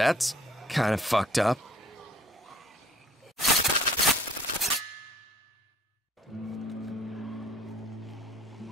That's kind of fucked up.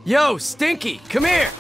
Yo, Stinky, come here!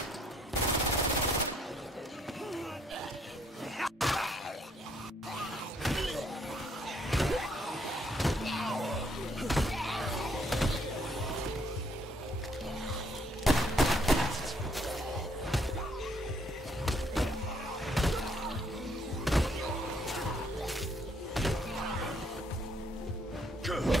Marker!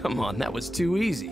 Come on, that was too easy.